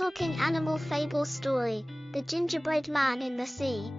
talking animal fable story, The Gingerbread Man in the Sea.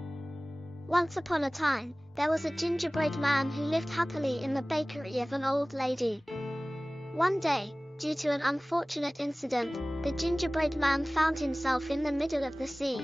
Once upon a time, there was a gingerbread man who lived happily in the bakery of an old lady. One day, due to an unfortunate incident, the gingerbread man found himself in the middle of the sea.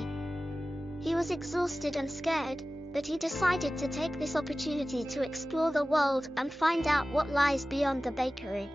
He was exhausted and scared, but he decided to take this opportunity to explore the world and find out what lies beyond the bakery.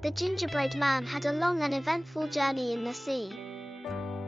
The gingerbread man had a long and eventful journey in the sea.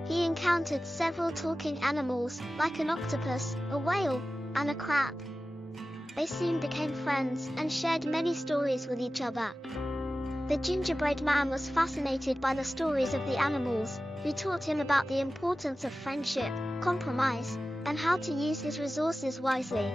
He encountered several talking animals, like an octopus, a whale, and a crab. They soon became friends and shared many stories with each other. The gingerbread man was fascinated by the stories of the animals, who taught him about the importance of friendship, compromise, and how to use his resources wisely.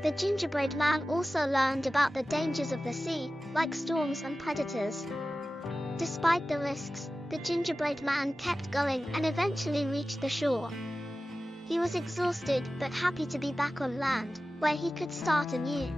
The gingerbread man also learned about the dangers of the sea, like storms and predators. Despite the risks, the gingerbread man kept going and eventually reached the shore. He was exhausted but happy to be back on land, where he could start anew.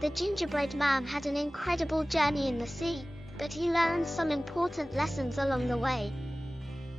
The gingerbread man had an incredible journey in the sea, but he learned some important lessons along the way.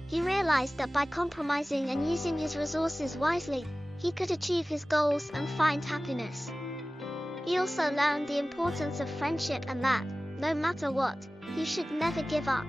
He realized that by compromising and using his resources wisely, he could achieve his goals and find happiness. He also learned the importance of friendship and that, no matter what, he should never give up.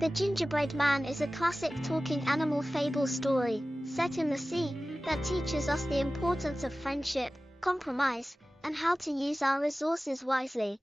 The Gingerbread Man is a classic talking animal fable story, set in the sea, that teaches us the importance of friendship, compromise, and how to use our resources wisely.